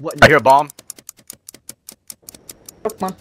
What? I hear a bomb. Oh, come on.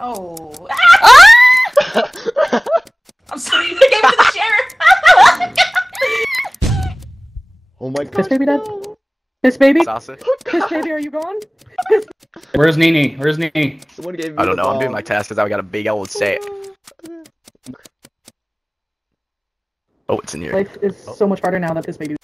Oh. Ah! I'm sorry, I gave it to the sheriff. Oh my Piss god. baby dead? Piss baby? Saucer. Piss baby, are you gone? Where's Nini? Where's Nini? Someone gave me I don't the know. I'm doing my task because I got a big old set. Oh, it's in here. Life is oh. so much harder now that this baby.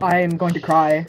I am going to cry.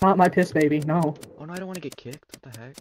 Not my piss baby, no. Oh no, I don't want to get kicked. What the heck?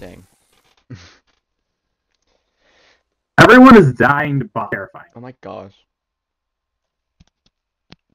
Dang. Everyone is dying to buff terrifying. Oh my gosh.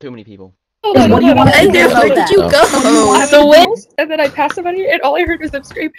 Too many people. Hold on, What do you want to do where did you that? go? The wind, and then I passed somebody, and all I heard was them scream.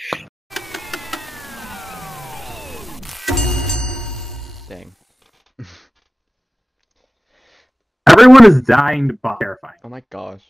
Everyone is dying to buff terrifying. Oh my gosh.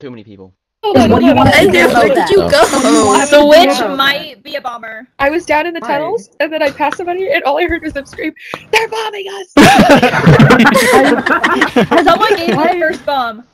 Too many people. Hold What do you want to do know, where did you go? The witch might be a bomber. I was down in the Why? tunnels, and then I passed somebody, and all I heard was them scream, "They're bombing us!" Someone gave me Why- the first bomb.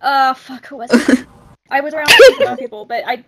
Uh, fuck, who was it? I was around with people, but I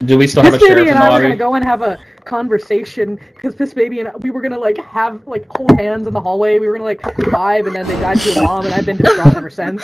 Do we still have a Piss sheriff baby in and the I were gonna go and have a conversation because Piss baby and we were gonna like have like hold hands in the hallway. We were gonna like vibe, and then they died to a bomb, and I've been distraught ever since.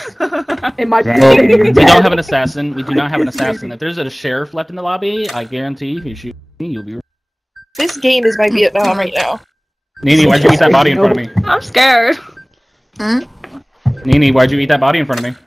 And my piss Well, we don't have an assassin. We do not have an assassin. If there's a sheriff left in the lobby, I guarantee if you shoot me, you'll be. this game is my Vietnam right now. Nini, why'd you eat that body in front of me? I'm scared. Hmm? Nini, why'd you eat that body in front of me?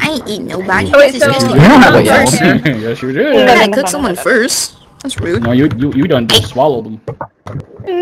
I ain't eat nobody. Oh, wait, This is so- just- Yeah, Oh, yeah. yeah. yes, you I did. gotta cook someone first. That's rude. No, you you you done just swallowed them.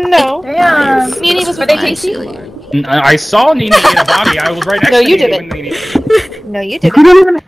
No, Damn. Nini was Were with they me. tasty? N- I I saw Nini eat a body. I was right next No, to you Nini didn't. Nini. No, you You didn't.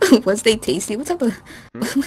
don't Was they tasty? What's up with Hmm?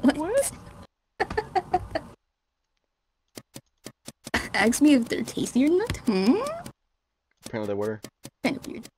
what? what? Ask me if they're tasty or not. Hmm? Apparently they were. Kind of weird.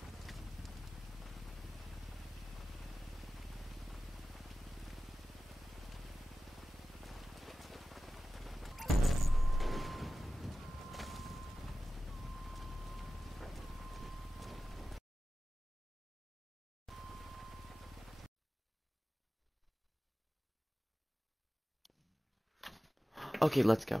Okay, let's go.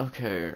Okay.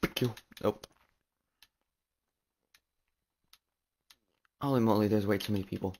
Frick you. Nope. There's way too many people.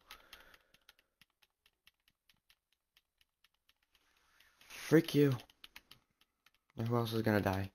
Freak you. Who else is gonna die?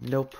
Nope.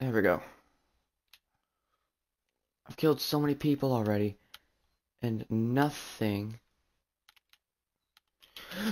There we go. I've killed so many people already. And nothing.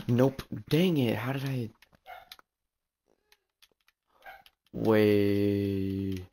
Nope. Dang it. How did I... Wait.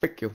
Frick you.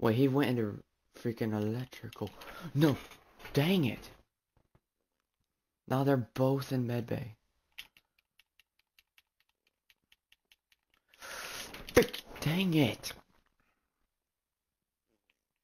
Wait, he went into freaking electrical. No, dang it. Now they're both in medbay. Dang it.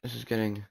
This is getting...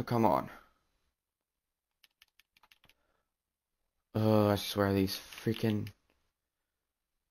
Oh, come on. Oh, I swear these freaking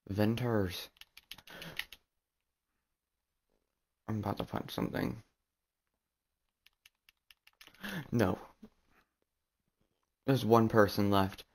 venters. I'm about to punch something. No. There's one person left.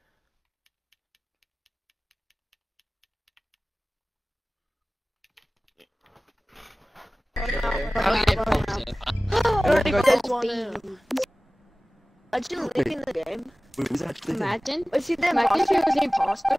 Imagine leaving the game. Who's actually Imagine. Was he the Imagine she was the imposter.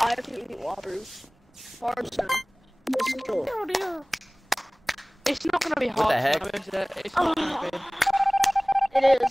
I have to eat waters. Hard snow. Oh dear. It's not gonna be hard. What the heck? snow, is it? It's not gonna be. It is.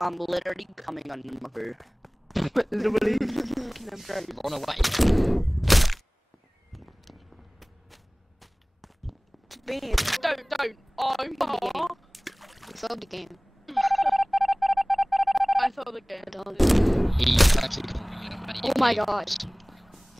I'm literally coming on number. Literally. Run away. Bean. Don't, don't. Oh I'm far. Saw the game. I saw the game. He's actually coming in, mate. Oh my gosh.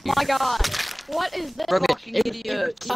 My god. What is this? Rubbish, Fucking idiot.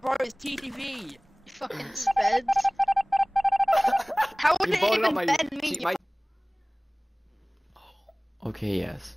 Bro, it's TTV. Fucking speds. How would You it even bend me? Okay, yes.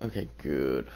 Okay, good.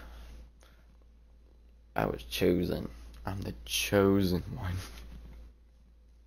I was chosen. I'm the chosen one.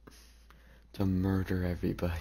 to murder everybody.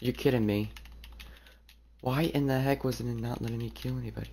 You're kidding me. Why in the heck wasn't it not letting me kill anybody?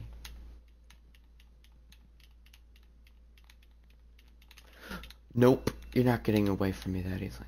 Nope, you're not getting away from me that easily.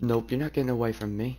Nope, you're not getting away from me.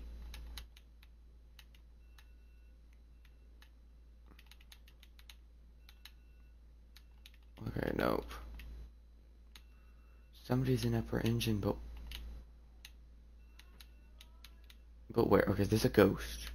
Okay, nope. Somebody's in upper engine, but... But where? Okay, there's a ghost.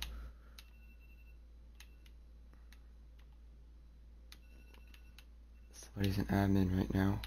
Somebody's an admin right now.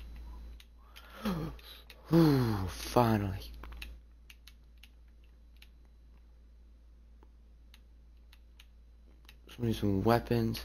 Ooh, finally. Somebody some weapons.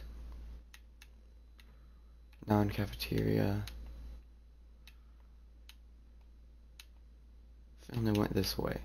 Non-cafeteria. Finally went this way.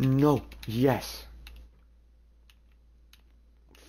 No, yes.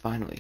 Finally.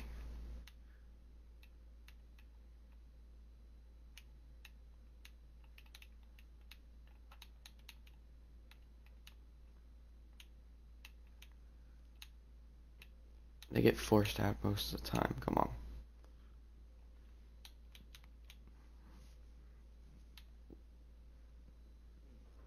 They get forced out most of the time. Come on.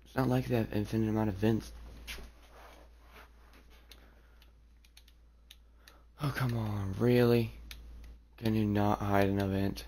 It's not like they have infinite amount of vents. Come on. Really? Can you not hide an event?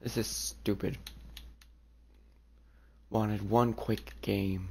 This is stupid. Wanted one quick game.